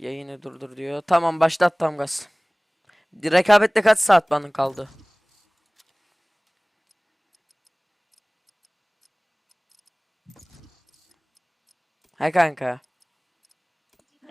Yayını durdur diyor. Tamam başlat tam gaz. Rekabette kaç saat banın kaldı? He kanka.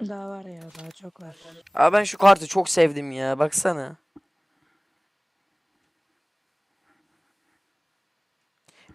Daha var ya daha çok var. Abi ben şu kartı çok sevdim ya. Baksana.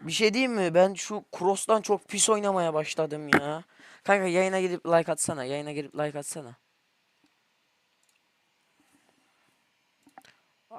Bir şey diyeyim mi? Ben şu Cross'tan çok pis oynamaya başladım ya. Kanka yayına gidip like atsana. Yayına gidip like atsana.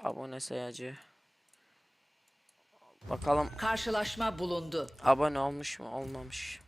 Abone sayacı. Bakalım Karşılaşma bulundu. abone olmuş mu olmamış.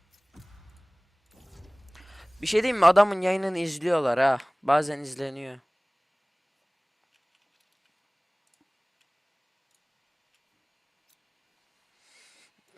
Bir şey diyeyim mi? Adamın yayınını izliyorlar ha. Bazen izleniyor.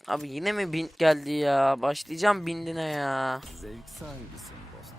Abi yine mi bint geldi ya? Başlayacağım bindine ya. Zevk sahibisin dostum.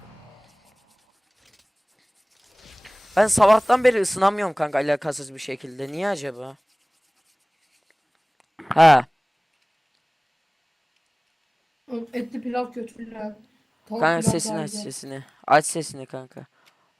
Ben sabahtan beri ısınamıyorum kanka alakasız bir şekilde. Niye acaba? Ha. Etli pilav kötü lan. Tavuk Kanka pilav sesini daha aç güzel. sesini. Aç sesini kanka.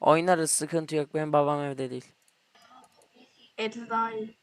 Oynarız sıkıntı yok. Benim babam evde değil. Etli daha iyi.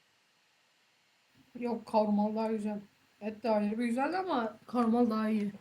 Yok kavurmalı daha güzel. Et de ayrı bir güzel ama kavurmalı daha iyi.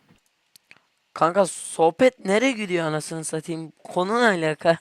Kanka sohbet nereye gidiyor anasını satayım? Konu ne alaka?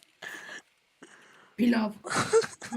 Pilav.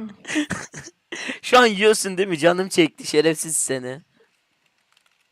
Şu an yiyorsun değil mi? Canım çekti şerefsiz seni.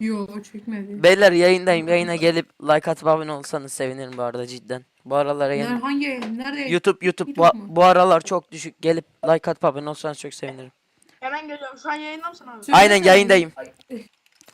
Yo çekmedi. Beyler yayındayım. Yayına gelip like atıp abone olsanız sevinirim bu arada cidden. Bu aralar Nerede, yayın... hangi nerede? YouTube YouTube bu, mu? bu aralar çok düşük. Gelip like atıp abone olsanız çok sevinirim. Hemen geliyorum. Şu an yayında mısın abi? Söylesene. Aynen, yayındayım. Ay,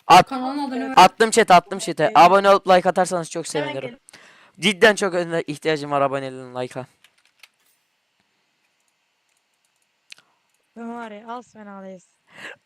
At, Kanalın adını ver. attım chat'e attım chat'e. Abone olup like atarsanız çok sevinirim. Cidden çok öne- ihtiyacım var aboneliğin like'a. Ben var ya az fenadayız.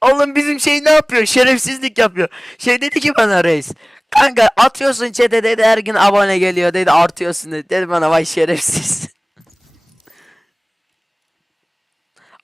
Oğlum bizim şey ne yapıyor? Şerefsizlik yapıyor. Şey dedi ki bana reis. Kanka atıyorsun chat'e dedi her gün abone geliyor dedi artıyorsun dedi. Dedi bana vay şerefsiz.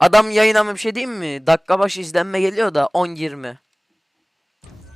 Adam yayına bir şey diyeyim mi? Dakika başı izlenme geliyor da 10-20.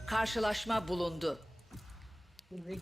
Karşılaşma bulundu.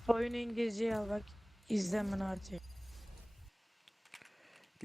Oyunu İngilizceye al bak. İzlemen artık.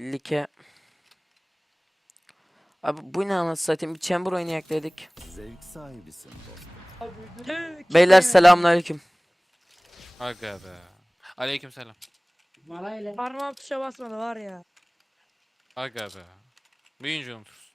Like. Abi bu ne anasını satayım bir chamber oynayak dedik. Zevk sahibisin dostum. Beyler selamünaleyküm. Aga be. Aleykümselam. Parmağım tuşa basmadı var ya. Aga be. Büyüyünce unutursun.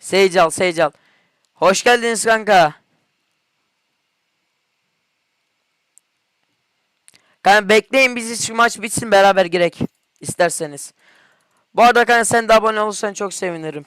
Seycal Seycal. Hoş geldiniz kanka. Kanka bekleyin bizi şu maç bitsin beraber girek. İsterseniz. Bu arada kanka sen de abone olursan çok sevinirim.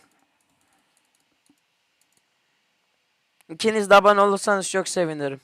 İkiniz de abone olursanız çok sevinirim.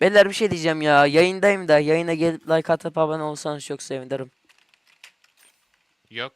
Beyler bir şey diyeceğim ya. Yayındayım da yayına gelip like atıp abone olursanız çok sevinirim. Yok.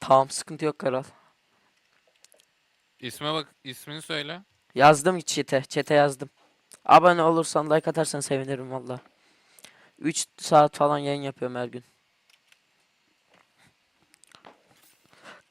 Tamam sıkıntı yok kral. İsme bak. ismini söyle. Yazdım chat'e. Chat'e yazdım. Abone olursan like atarsan sevinirim valla. 3 saat falan yayın yapıyorum her gün.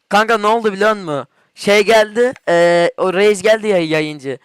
Kanka ne oldu biliyor musun? Şey geldi. eee, o reis geldi ya yayıncı.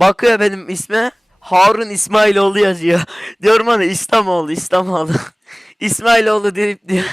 Bakıyor benim isme. Harun İsmailoğlu yazıyor. Diyorum ona İslamoğlu İslamoğlu. İsmailoğlu deyip diyor.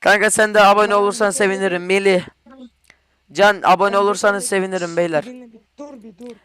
Kanka sen de abone olursan sevinirim Melih. Can abone olursanız sevinirim beyler. Bir dur bir dur.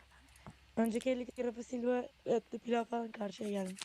Önceki ellik Rafa Silva etli pilav falan karşıya gelmiş.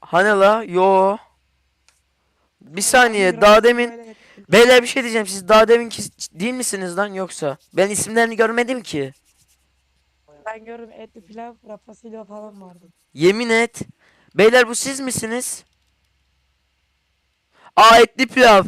Hani la? Yo. Bir saniye daha demin. Beyler bir şey diyeceğim siz daha deminki değil misiniz lan yoksa? Ben isimlerini görmedim ki. Ben gördüm etli pilav Rafa Silva falan vardı. Yemin et. Beyler bu siz misiniz? Aa etli pilav.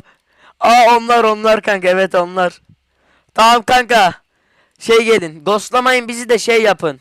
Aa onlar onlar kanka evet onlar. Tamam kanka. Şey gelin. Ghostlamayın bizi de şey yapın.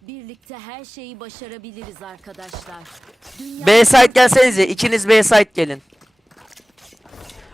Birlikte her şeyi başarabiliriz arkadaşlar. Dünya B site gelsenize. ikiniz B site gelin.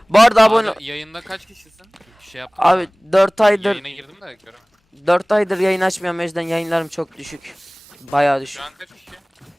Bu arada abone Abi, yayında kaç kişisin? Şey yaptım Abi 4 aydır Yayına girdim de göremedim. 4 aydır yayın açmıyorum o yüzden yayınlarım çok düşük. Bayağı düşük. Şu an kaç kişi?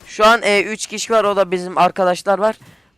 Şu an e, 3 kişi var o da bizim arkadaşlar var.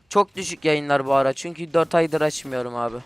Çok düşük yayınlar bu ara çünkü 4 aydır açmıyorum abi.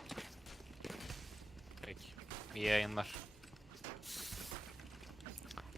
İyi yayınlar.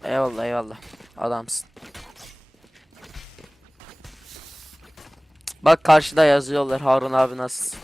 Eyvallah eyvallah. Adamsın. Bak karşıda yazıyorlar Harun abi nasılsın?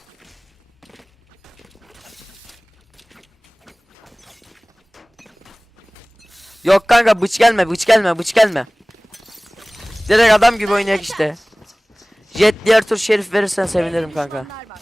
Yok kanka bıç gelme bıç gelme bıç gelme. Direkt adam gibi oynayak işte. Jet diğer tur şerif verirsen sevinirim kanka. Düşmanlar var.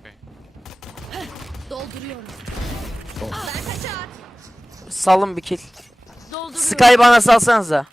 Okey. Dolduruyorum. Salın bir kill. Sky bana salsanıza.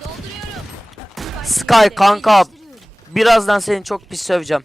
Dolduruyorum. Sky kanka birazdan seni çok pis söveceğim.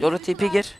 Yoru tipi gir.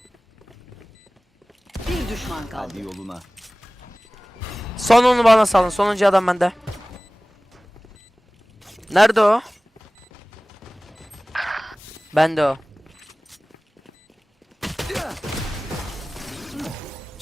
Bir düşman kaldı. Hadi yoluna. Sonunu bana salın. Sonuncu adam bende. Nerede o? Bende o.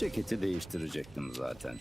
Ceketi değiştirecektim zaten.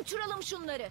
Uçuralım şunları.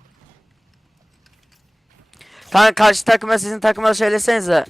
Kanka karşı takıma sizin takıma söylesenize.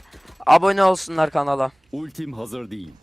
Abone olsunlar kanala. Ultim hazır değil.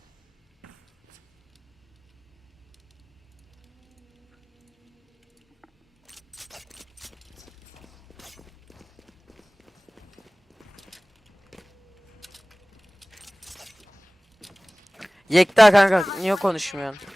Yekta kanka niye konuşmuyorsun?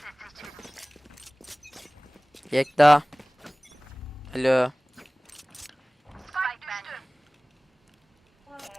Yekta. Alo.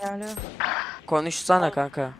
Yani Konuşsana kanka.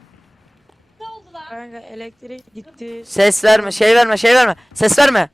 kanka elektrik gitti. Ses verme, şey verme, şey verme. Ses verme.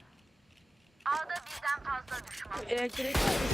Elektrik gitti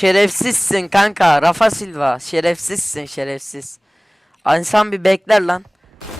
Şerefsizsin kanka. Rafa Silva. Şerefsizsin, şerefsiz. İnsan bir bekler lan.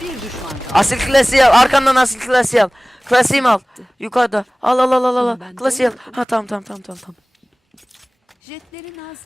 Bir düşman kaldı. Asil klasiği al. Arkandan asil klasiği al. Klasiğimi al. Yukarıda. Al al al al al. Ben Klasiği al. Ha tamam tamam tamam tamam.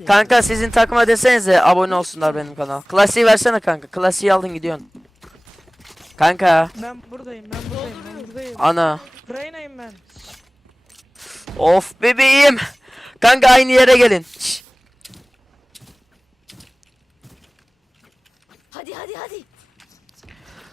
Kanka sizin takıma desenize abone olsunlar benim kanala. Klasiği versene kanka. Klasiği aldın gidiyorsun. Kanka. Ben buradayım ben buradayım ben buradayım. Ana. Reyna'yım ben. Of bebeğim. Kanka aynı yere gelin. Şş. Hadi hadi hadi.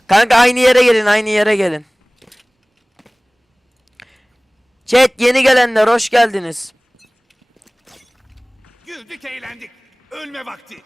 Kanka aynı yere gelin, aynı yere gelin. Chat yeni gelenler hoş geldiniz. Güldük eğlendik. Ölme vakti.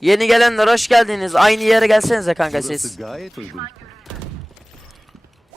Yeni gelenler hoş geldiniz. Aynı yere gelsenize kanka Burası siz. gayet uygun.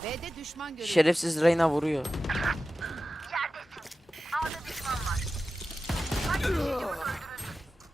B'de düşman görüldü. Şerefsiz Reyna vuruyor.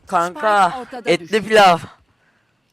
Kanka Spike ortada etli düştü. pilav.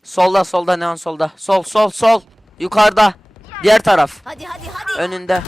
Solda solda neon solda. Sol sol sol. Yukarıda. Diğer taraf. Hadi hadi hadi. Önünde.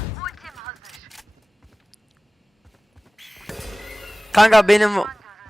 Kanka benim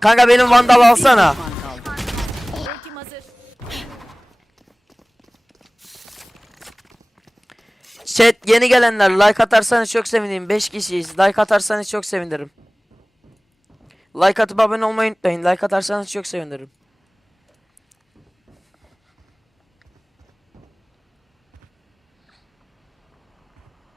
Kanka benim vandal alsana. Düşman kaldı. Ultim hazır. Chat yeni gelenler like atarsanız çok sevinirim. 5 kişiyiz. Like atarsanız çok sevinirim. Like atıp abone olmayı unutmayın. Like atarsanız çok sevinirim.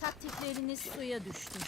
Taktikleriniz suya düştü.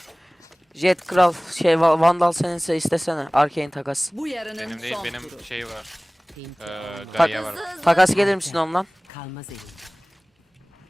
Jet Kral şey Va- Vandal seninse istesene. Arcane takas. Bu yarının Benim değil son benim turu. şey var. Ee, Daria var. Takas gelir misin ondan? Kalmaz elim.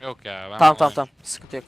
Yok ya ben Tamam tamam tamam. Sıkıntı yok.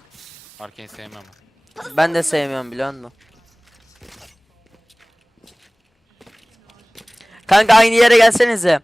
Arkane sevmem. Ben de sevmiyorum biliyor musun? Kanka aynı yere gelsenize.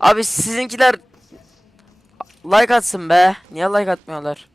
Abi sizinkiler like atsın be. Niye like atmıyorlar?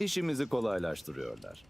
İşimizi kolaylaştırıyorlar.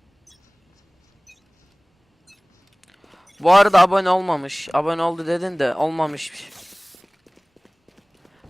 Bu arada abone olmamış. Abone oldu dedin de olmamış.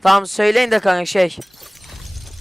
Tamam söyleyin de kanka şey.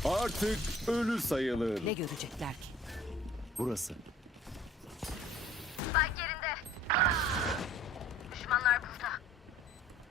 Artık ölü sayılır. Ne görecekler ki? Burası.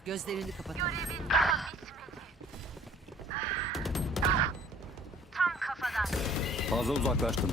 Gözlerini kapatın. Fazla uzaklaştım.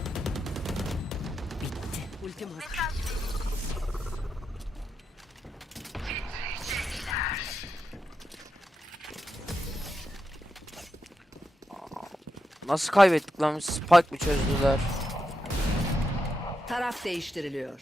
Bitti. Ultim hazır. Nasıl kaybettik lan? Spike mi çözdüler? Taraf değiştiriliyor.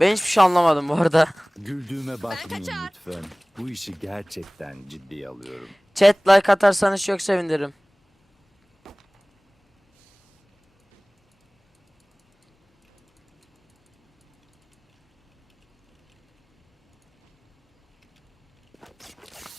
Ben hiçbir şey anlamadım bu arada. Güldüğüme bakmayın lütfen. Bu işi gerçekten ciddiye alıyorum. Chat like atarsanız çok sevinirim.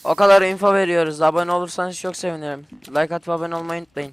O kadar info veriyoruz. Abone olursanız çok sevinirim. Like atıp abone olmayı unutmayın.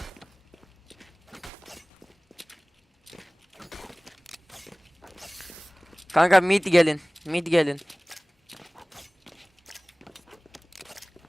Kanka mid gelin. Mid gelin.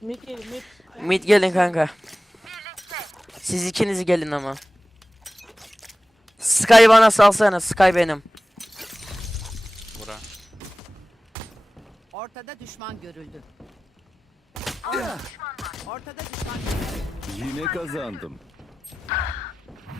Mid gelin mid. Mid gelin kanka. Siz ikiniz gelin ama. Sky bana salsana. Sky benim. Bura. Ortada düşman görüldü. Ortada düşman görüldü. Yine kazandım.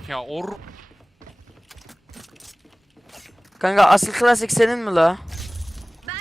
Ya or Kanka asıl klasik senin mi la? Ben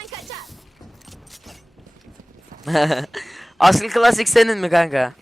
kaçar. asıl klasik senin mi kanka?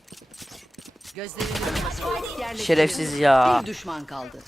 Şerefsiz ya. Bir düşman kaldı.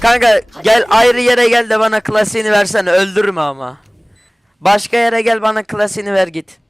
Kanka gel ayrı yere gel de bana klasiğini versene öldürme ama. Başka yere gel bana klasiğini ver git.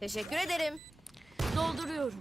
Teşekkür ederim. Dolduruyorum.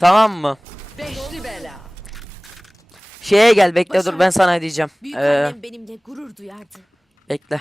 Tamam mı? Beşli bela. Şeye gel bekle dur ben sana diyeceğim. Büyük Ee, annem benimle gurur duyardı. bekle.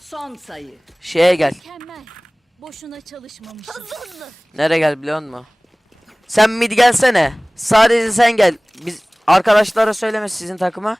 Son sayı. Şeye gel. Mükemmel. Boşuna çalışmamışız. Hızlı. Nereye gel biliyor musun? Sen mid gelsene. Sadece sen gel. Biz arkadaşlara söyleme sizin takıma.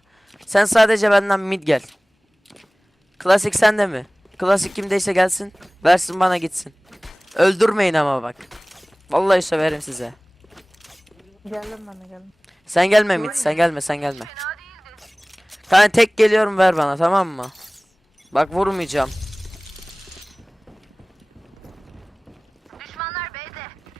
Sen sadece benden mid gel. Klasik sende mi? Klasik kimdeyse gelsin. Versin bana gitsin. Öldürmeyin ama bak. Vallahi söverim size. Geldim ben de geldim. Sen gelme mid. Sen gelme sen gelme. Kanka tek geliyorum ver bana tamam mı? Bak vurmayacağım.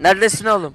Neredesin oğlum?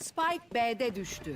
Spike B'de düştü.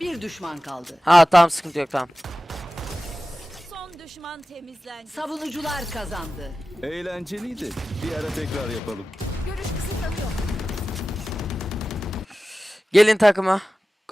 Bir düşman kaldı. Ha tamam sıkıntı yok tamam. Son düşman temizlendi. Savunucular kazandı. Eğlenceliydi. Bir ara tekrar yapalım. Görüş kısıtlanıyor. Gelin takıma.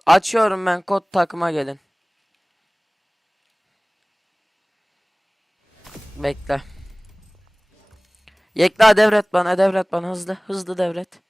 Açıyorum ben kod takıma gelin. Bekle. Yekta devret bana devret bana hızlı hızlı devret.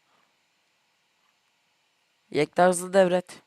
Yekta hızlı devret.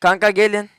Kanka gelin.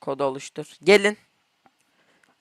Kod oluştur. Gelin.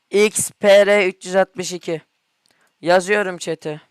XPR 362. Yazıyorum chat'e.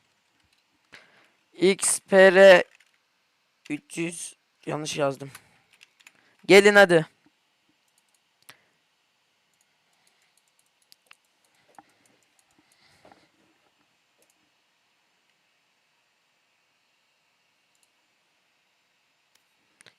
XPR 300 yanlış yazdım. Gelin hadi.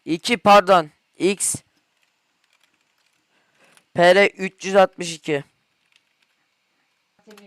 İki pardon. X PR 362.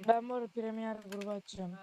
Ben bu Premier grubu açacağım.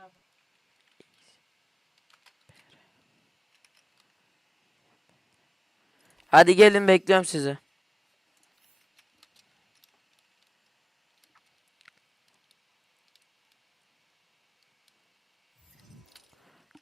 Hadi gelin bekliyorum sizi.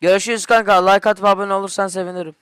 Görüşürüz kanka. Like atıp abone olursan sevinirim.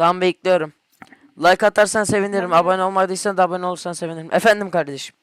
Tamam bekliyorum. Like atarsan sevinirim. Abone olmadıysan da abone olursan sevinirim. Efendim kardeşim.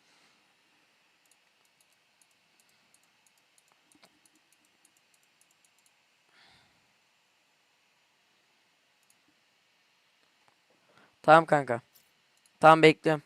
Tamam kanka. Tamam bekliyorum.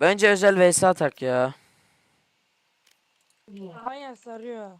Bence özel vs atak ya. Aynen sarıyor.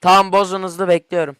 Tamam bozun hızlı bekliyorum.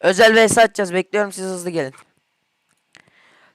Özel vs atacağız bekliyorum siz hızlı gelin.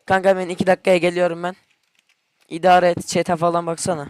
Kanka ben iki dakikaya geliyorum ben. İdare et chat'e falan baksana.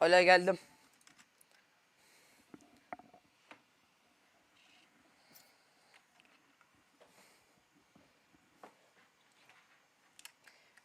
Öyle geldim.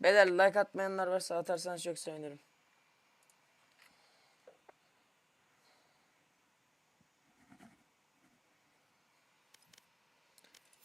Beyler like atmayanlar varsa atarsanız çok sevinirim.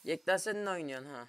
Yekta sen ne oynuyorsun ha?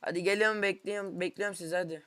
Hadi geliyorum bekliyorum bekliyorum sizi hadi.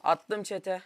Attım çete.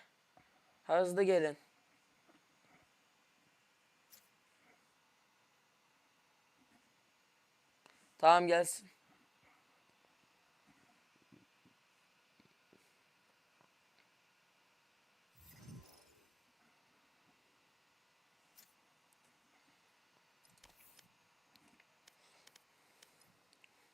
Hızlı gelin. Tamam gelsin.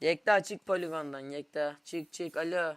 Yekta çık poligondan Yekta. Çık çık alo.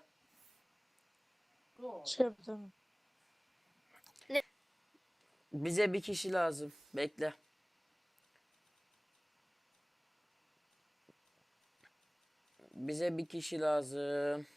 Şey yapacağım. Bize bir kişi lazım. Bekle. Bize bir kişi lazım.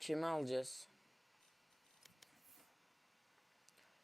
Kimi alacağız?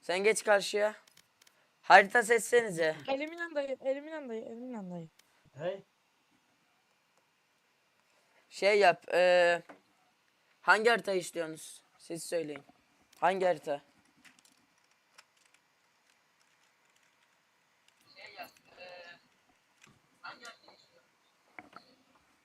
Sen geç karşıya. Harita seçsenize. Elimin dayı, elimin dayı, elimin dayı. Şey yap. eee, hangi harita istiyorsunuz? Siz söyleyin. Hangi harita?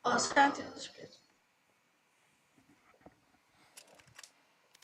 Ascent.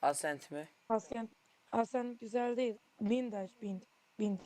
Ascent mi? Asken, Asken güzel değil. Bin daş, bin, bin.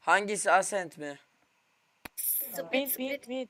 Hangisi Ascent mi? Bin, bin, bin.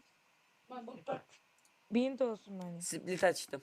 Bin de olsun bence. Split açtım.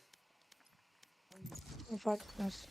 Fark etmez.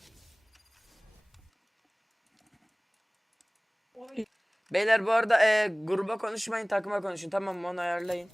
Beyler bu arada eee, gruba konuşmayın takıma konuşun tamam mı onu ayarlayın.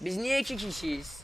Biz niye iki kişiyiz?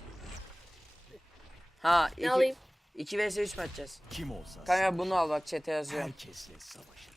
Ha iki, alayım? 2 vs 3 mü atacağız? Kim olsa Kanka bunu al bak chat'e yazıyorum. herkesle savaşır.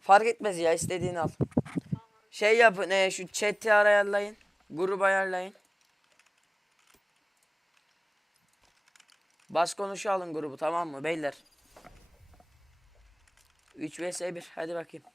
Fark etmez ya istediğini al. Şey yapın eee, şu chat'i ayarlayın. Grubu ayarlayın. Bas konuşu alın grubu tamam mı beyler? 3 vs 1 hadi bakayım.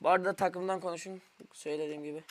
Bu arada takımdan konuşun söylediğim gibi.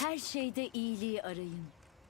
Her şeyde iyiliği arayın.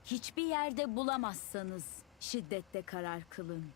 Hiçbir yerde bulamazsanız şiddette karar kılın.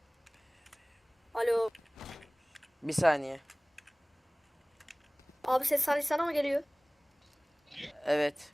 Alo. Bir saniye. Abi ses sadece sana mı geliyor? Evet.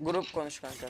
Grup konuş kanka.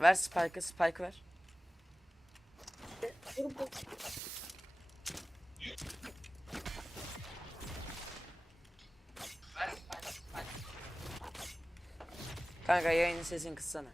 Ver Spike'ı, Spike ver. Kanka yayının sesini kıssana.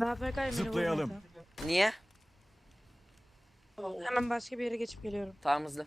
Ben AFK'yim beni Zıplayalım. Niye? tamam. Hemen başka bir yere geçip geliyorum. Tamam hızlı.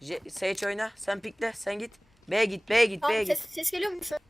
Je Sage oyna, sen pikle, sen git. B git, B git, B git. ses geliyor mu şu an?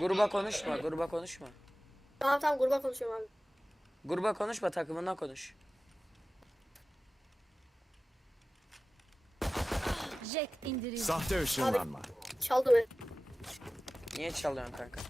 Gruba konuşma, gruba konuşma. Tamam tamam gruba konuşuyorum abi. Gruba konuşma, takımına konuş. Jet indirildi. Sahte ışınlanma. Çaldı beni. Niye çalıyorsun kanka?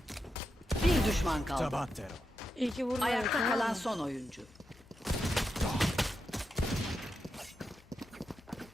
Bir düşman kaldı. Taban terör. İyi ki vurma. Ayakta kalan son oyuncu.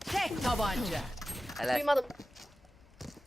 Tek tabanca. Helal. Duymadım.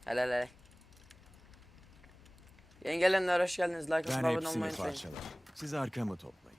Helal helal. Yengelenler hoş geldiniz. Like atıp Ben abone hepsini olmayı unutmayın. Siz arkamı toplayın.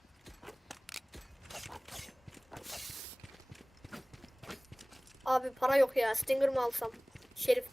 Abi para yok ya. Stinger mı alsam? Şerif.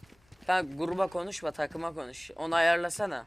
Kanka gruba konuşma takıma konuş. Onu ayarlasana.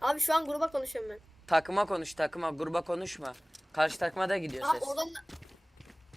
Abi şu an gruba konuşuyorum ben. Takıma konuş takıma gruba konuşma. Karşı takıma da gidiyor Abi ses. oradan da...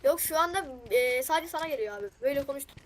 Yok şu anda e, sadece sana geliyor abi. Böyle konuştuk.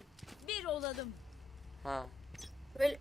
Bir olalım. Ha. Böyle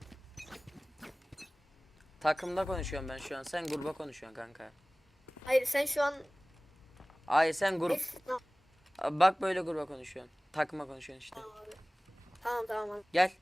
Takımda konuşuyorum ben şu an. Sen gruba konuşuyorsun kanka. hayır sen şu an Ay sen grup. Tamam, Bak böyle gruba konuşuyorsun. Takıma konuşuyorsun işte. tamam abi. Tamam tamam abi. Gel.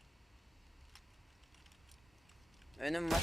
Önüm var.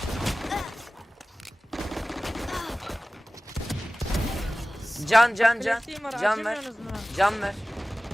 Can can can. Klasiğim var. Can ver. mu? Can ver.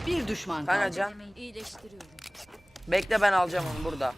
Bir düşman Kanka kaldı. can. İyileştiriyorum. Bekle ben alacağım onu burada.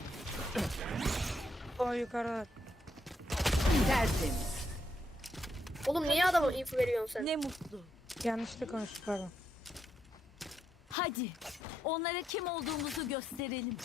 O yukarıda. Tertemiz. Oğlum niye adama info veriyorsun sen? Ne mutlu. Yanlışlıkla konuştuk pardon. Hadi. Onlara kim olduğumuzu gösterelim.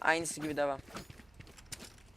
Aynısı gibi devam.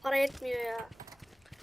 Para yetmiyor ya.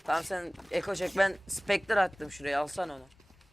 Tamam sen Eko çek ben Spectre attım şuraya alsan onu.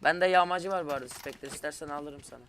Bende yağmacı var bu arada Spectre istersen alırım sana.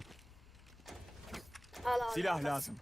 Al abi. Silah lazım.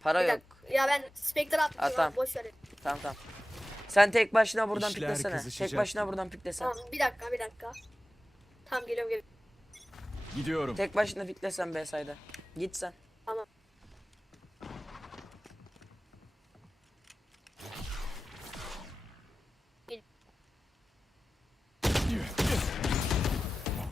Para Bir yok. dakika. Ya ben Spectre attım. Ha, tamam. Boş ver. Tamam tamam. Sen tek başına buradan İşler piklesene. Tek kızışacak. başına buradan piklesen. Tamam bir dakika bir dakika. Tamam geliyorum geliyorum. Gidiyorum. Tek başına piklesen B sayda. Git sen. Tamam.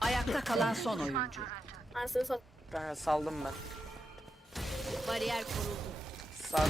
Ayakta kalan son oyuncu. Anasını sat. Kanka saldım ben. Bariyer kuruldu. Sağdan.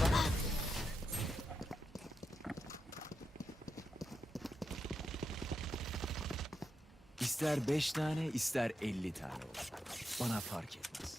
İster 5 tane ister 50 tane olsun. Bana fark etmez.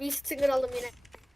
Bir Stinger aldım yine.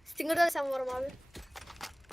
Stinger'da da sen varım abi.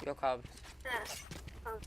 Yok abi. He. Tamam.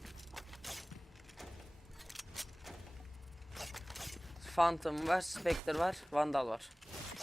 Phantom var, Spectre var, Vandal var.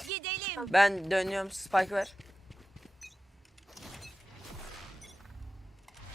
Gidelim. Ben dönüyorum Spike ver.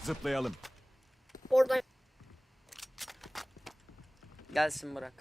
Zıplayalım. Oradan. Gelsin bırak.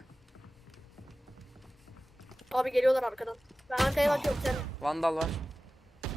Abi geliyorlar arkadan. Ben arkaya bakıyorum sen. Vandal var.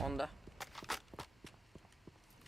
Onda.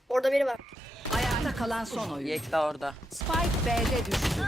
Orada biri var. Ayakta kalan son oyuncu. Yekta orada. Spike B'de düştü.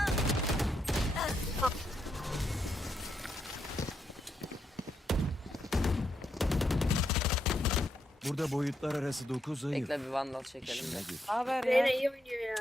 Burada boyutlar arası 9 ayı. Bekle bir Vandal çekelim de. İşine gir. Haber Reyna ya. iyi oynuyor ya.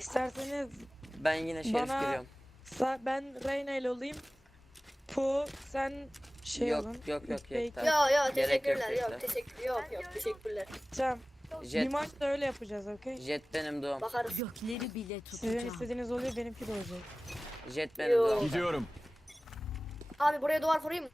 İsterseniz Ben yine şerif Bana- giriyorum. sa- ben Reyna ile olayım. Po sen şey Yok, olun. yok, yok, Üç bey- Yekta. Yo yo Gerek yok teşekkürler. Yok teşekkür yok yok teşekkürler. Tamam. Jet, Bir maç da öyle yapacağız okey? jet benim doğum. Bakarız. Gökleri bile Sizin tutacağım. istediğiniz oluyor benimki de olacak. Jet benim Yo. doğum. Gidiyorum. Abi buraya duvar kurayım mı?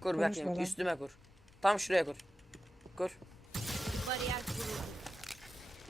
Kur Konuşma bakayım lan. üstüme kur. Tam şuraya kur. Kur. Bariyer kuruldu.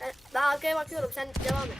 Ben, ben arkaya bakıyorum sen devam et.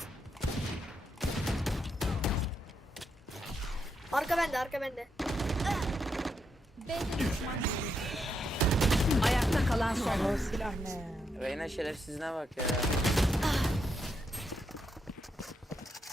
Arka bende arka bende. B'de düşman Ayakta kalan son O silah ne? Reyna şerefsizine bak ya.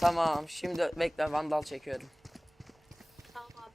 Tamam şimdi bekle Vandal çekiyorum.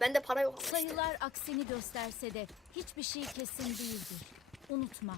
Bende para yok. Sayılar aksini gösterse de hiçbir şey kesin değildir. Unutma.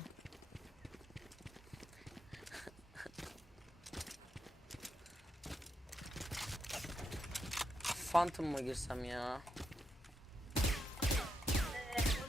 Phantom mı girsem ya?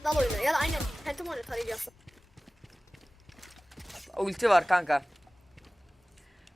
Dal oyna ya da aynen Phantom oyna tarayacaksın. Ulti var kanka.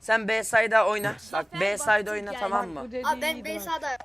Sen B side'a oyna. Bak B side oyna tamam mı? Abi ben bak. sağda.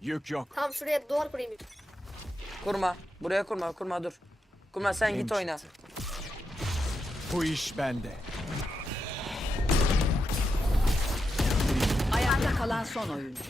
Yük yok. Tamam şuraya duvar kurayım. Kurma. Buraya kurma kurma dur. Kurma sen Benim git oyna. Bu iş bende. Ayakta kalan son oyuncu.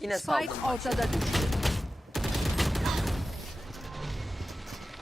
Yine Spike saldım. ortada düştü.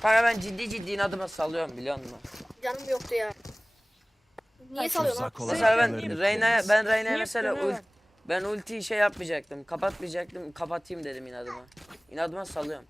Kanka ben ciddi ciddi inadıma salıyorum biliyor musun? Canım yoktu ya. Niye salıyorsun? Tuzak lan? olan Mesela ben kafalarını Reyna'ya ben Reyna'ya mesela ult? Ben ultiyi şey yapmayacaktım. Kapatmayacaktım. Kapatayım dedim inadıma. İnadıma salıyorum.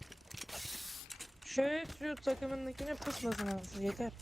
Şöyle şu takımındakine pusmasın anasını yeter.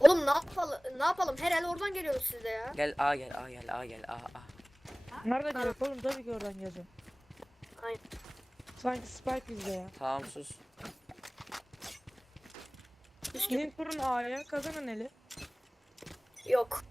Oğlum ne yapalım? Ne yapalım? Her el oradan geliyoruz siz de ya. Gel A gel A gel A gel A A. Nerede gerek oğlum tabii ki oradan geleceğim. Aynen. Sanki Spike bizde ya. Tamam sus. Gidin kurun A'ya kazanın eli. Yok.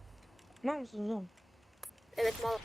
Ne mısınız oğlum? Evet mal.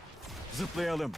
Zıplayalım.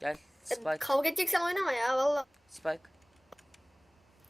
Gel E, Spike Kavga edeceksen oynama ya valla. Spike.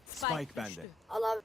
Spike bende. Al abi.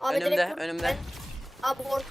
Abi Önümde, direkt vur. önümde. Ben... Abi vur.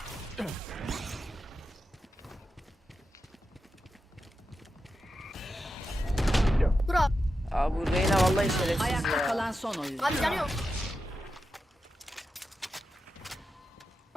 Vur abi. Aa bu Reyna vallahi şerefsiz Ayakta ya. kalan son oyuncu. Abi canı yok.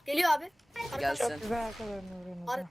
Geliyor abi. Gelsin. Güzel arkalarını vuruyorsunuz Ar- ha.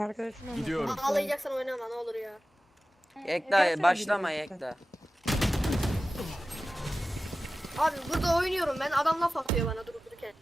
Arkadaşım olmasın. Gidiyorum. Ağlayacaksan oynama ne olur ya. Ekta Gelsene başlama gidelim. Ekta. Abi burada oynuyorum ben adam laf atıyor bana durup dururken.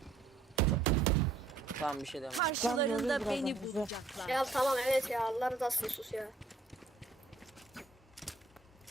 Tamam bir şey demem. Karşılarında Tamam, beni bulacaklar. Ya tamam evet ya Allah razı olsun sus ya.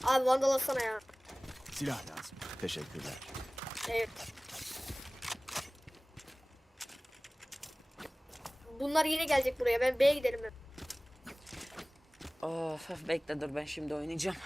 Abi vandal atsana ya. Silah lazım. Teşekkürler. Evet. Bunlar yine gelecek buraya. Ben B'ye giderim ben. Of of, bekle dur ben şimdi oynayacağım.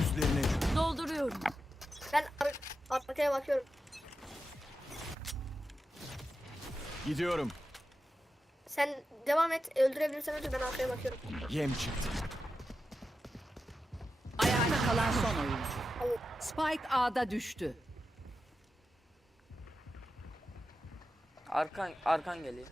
Üstlerine çök. Dolduruyorum. Ben ar arkaya bakıyorum. Gidiyorum. Sen devam et. Öldürebilirsen öldür. Ben arkaya bakıyorum. Yem çıktı. Ayakta kalan son oyuncu. Spike A'da düştü. Arkan arkan geliyor.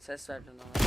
Ses verdin ona.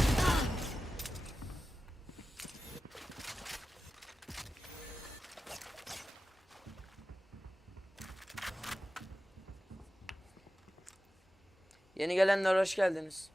Yeni gelenler hoş geldiniz.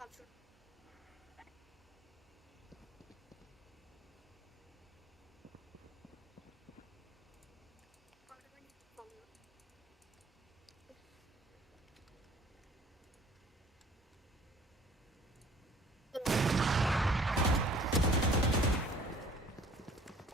Abi şurada.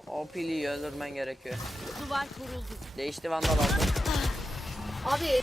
O pili öldürmen gerekiyor. Duvar kuruldu. Değişti vandal aldı. Abi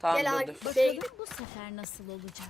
Tamam Gel dur abi. dur. B'ye Bakalım bu sefer nasıl olacak?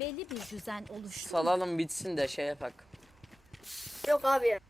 Belli bir düzen oluştu. Salalım bitsin de şey yapak. Yok abi ya.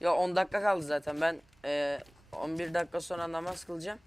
Ya 10 dakika kaldı zaten. Ben eee 11 dakika sonra namaz kılacağım.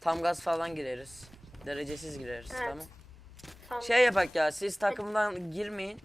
Tam gaz falan gireriz. Derecesiz gireriz Evet. tamam. Tamam. Şey yapak ya siz takımdan girmeyin.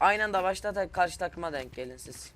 Aynı anda başta da karşı takıma denk gelin siz.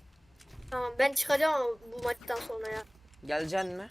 Tamam ben çıkacağım ama bu maçtan sonra ya. Geleceksin mi?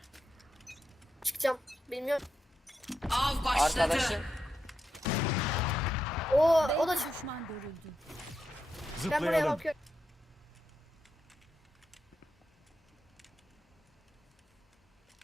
Çıkacağım. Bilmiyorum. Av başladı. Arkadaşın. O o da çık. düşman görüldü. Ben buraya Zıplayalım. bakıyorum.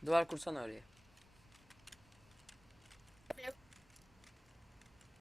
Duvar kursana oraya.